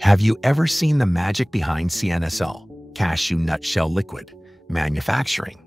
Have you ever seen the magic behind CNSL, cashew nutshell liquid, manufacturing?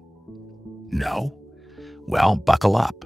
No? Well, buckle up.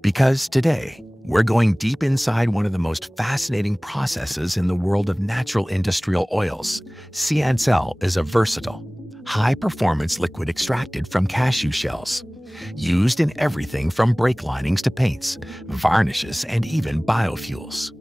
Because today, we're going deep inside one of the most fascinating processes in the world of natural industrial oils. CNSL is a versatile, high-performance liquid extracted from cashew shells, used in everything from brake linings to paints, varnishes, and even biofuels.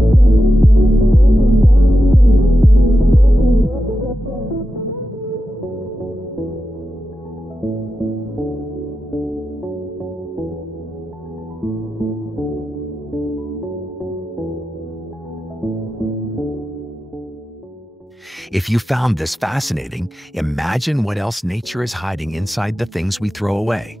If you found this fascinating, imagine what else nature is hiding inside the things we throw away.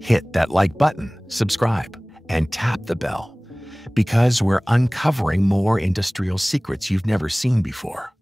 Hit that like button, subscribe, and tap the bell because we're uncovering more industrial secrets you've never seen before.